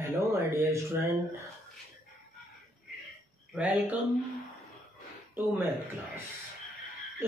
Hello my dear student welcome to math class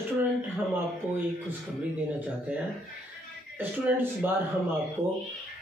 student हम आपको एक खुशखबरी देना चाहते हैं। स्टूडेंट इस बार हम आपको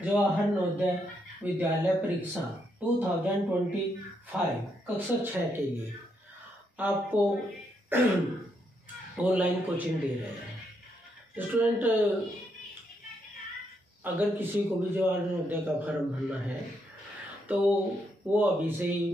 जवाहर नवोदय विद्यालय परीक्षा 2025 कक्षा छः के लिए आपको ऑनलाइन कोचिंग दे रहे हैं। स्टूडेंट अगर किसी को भी जवाहर नवोदय का फॉर्म भरना है तो वो अभी से ही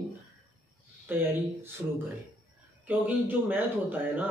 तैयारी शुरू करें। क्योंकि जो मैथ होता है ना,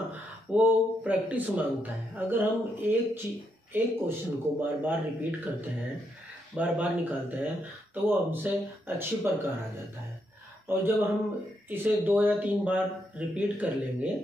वो प्रैक्टिस माँगता है। अगर हम एक चीज़ एक क्वेश्चन को बार बार रिपीट करते हैं बार बार निकालते हैं तो वो हमसे अच्छी प्रकार आ जाता है। और जब हम इसे दो या तीन बार रिपीट कर लेंगे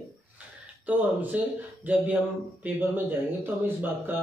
तो हमसे जब भी हम पेपर में जाएँगे तो हमें इस बात का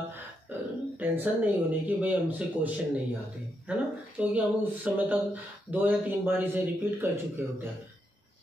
टेंशन नहीं होने की, भाई हमसे क्वेश्चन नहीं आते, है ना? क्योंकि हम उस समय तक दो या तीन बार इसे रिपीट कर चुके होते हैं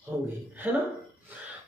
होंगे, है ना?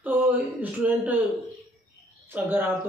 तो स्टूडेंट अगर आप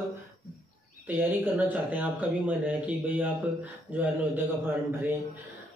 तैयारी करना चाहते हैं, आपका भी मन है कि भाई आप जो है नवोदय का फॉर्म भरें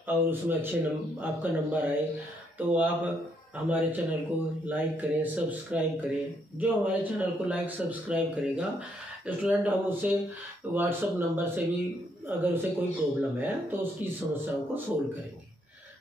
और उसमें अच्छे नंबर आपका नंबर आए तो आप हमारे चैनल को लाइक करें, सब्सक्राइब करें। जो हमारे चैनल को लाइक, सब्सक्राइब करेगा, स्टूडेंट, हम उसे व्हाट्सअप नंबर से भी, अगर उसे कोई प्रॉब्लम है तो उसकी समस्याओं को सोल्व करेंगे।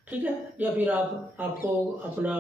ठीक है? या फिर आप, आपको अपना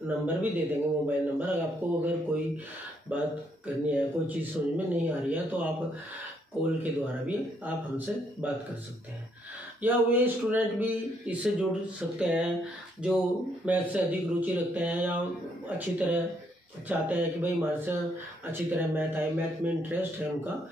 नंबर भी दे देंगे, मोबाइल नंबर। आपको अगर कोई बात करनी है, कोई चीज़ समझ में नहीं आ रही है तो आप कॉल के द्वारा भी आप हमसे बात कर सकते हैं। या वे स्टूडेंट भी इससे जुड़ सकते हैं, जो मैथ से अधिक रुचि रखते हैं या अच्छी तरह चाहते हैं कि भाई हमारे से अच्छी तरह मैथ आए, मैथ में इंटरेस्ट है उनका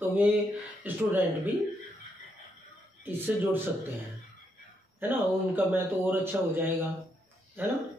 तो वे स्टूडेंट भी इससे जुड़ सकते हैं। है ना? उनका मैथ और अच्छा हो जाएगा। है ना?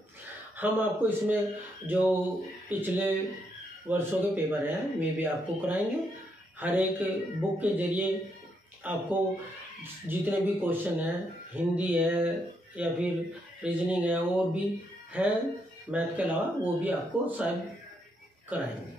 हम आपको इसमें जो पिछले वर्षों के पेपर हैं, वे भी आपको कराएँगे। हर एक बुक के ज़रिए आपको जितने भी क्वेश्चन हैं, हिंदी है या फिर रीजनिंग है और भी है मैथ के अलावा वो भी आपको शायद कराएँगे।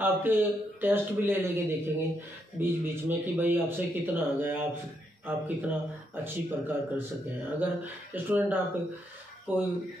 आपके टेस्ट भी ले लेके देखेंगे बीच बीच में कि भाई आपसे कितना आ गया, आप आप कितना अच्छी प्रकार कर सके हैं। अगर स्टूडेंट आप कोई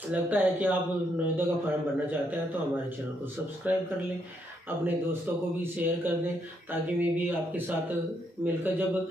लगता है कि आप नवोदय का फॉर्म भरना चाहते हैं तो हमारे चैनल को सब्सक्राइब कर लें, अपने दोस्तों को भी शेयर कर दें, ताकि वे भी आपके साथ मिलकर जब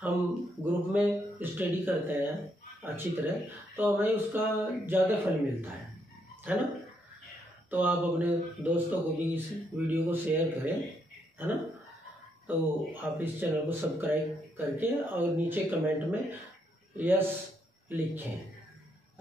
हम ग्रुप में स्टडी करते हैं, अच्छी तरह तो हमें उसका ज़्यादा फल मिलता है है ना? तो आप अपने दोस्तों को भी इस वीडियो को शेयर करें, है ना? तो आप इस चैनल को सब्सक्राइब करके और नीचे कमेंट में यस लिखें।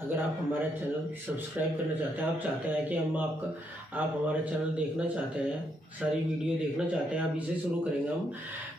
अगर आप हमारा चैनल सब्सक्राइब करना चाहते हैं, आप चाहते हैं कि हम आपका, आप हमारा चैनल देखना चाहते हैं, सारी वीडियो देखना चाहते हैं, आप इसे शुरू करेंगे हम।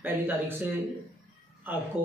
पहली तारीख से आपको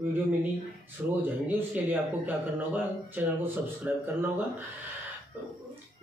वीडियो मिली शुरू हो जाएँगी। उसके लिए आपको क्या करना होगा, चैनल को सब्सक्राइब करना होगा,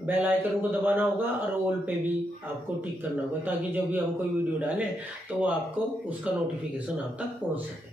बेल आइकन को दबाना होगा और ऑल पे भी आपको टिक करना होगा, ताकि जब भी हम कोई वीडियो डालें तो वो आपको उसका नोटिफिकेशन आप तक पहुँच सके।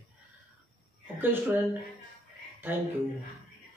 Okay student thank you